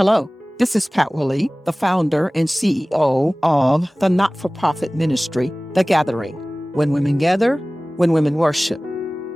Hello, this is Pat Willie, the founder and CEO of the not for profit ministry, The Gathering. When women gather, when women worship.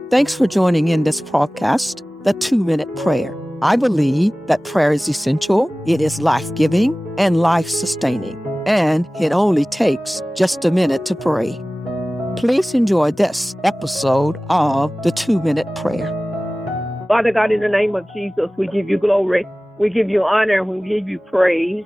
Thanks for joining in this podcast, The Two Minute Prayer. I believe that prayer is essential, it is life giving and life sustaining, and it only takes just a minute to pray. Please enjoy this episode of The Two Minute Prayer. Father God, in the name of Jesus, we give you glory. We give you honor, we give you praise,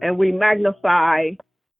and we magnify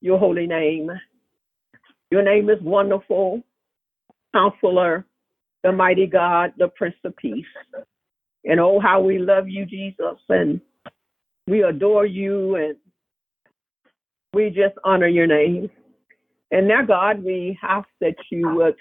your holy name. Your name is wonderful, counselor, the mighty God, the Prince of Peace. And oh, how we love you, Jesus, and we adore you, and we just honor your name. And now, God, we ask that you would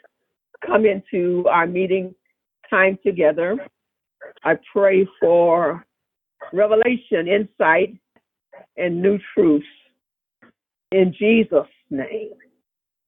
come into our meeting time together. I pray for revelation, insight, and new truths in Jesus' name.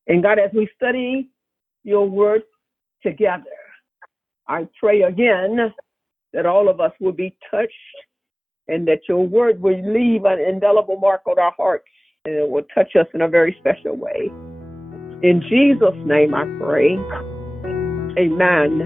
And God, as we study your word together, I pray again that all of us will be touched and that your word will leave an indelible mark on our hearts and it will touch us in a very special way. In Jesus' name I pray. Amen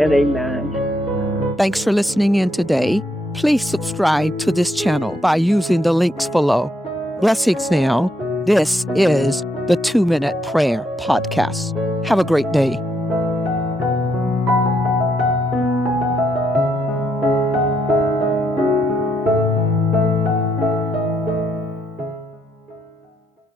and amen. Thanks for listening in today. Please subscribe to this channel by using the links below. Blessings now. This is the Two Minute Prayer Podcast. Have a great day.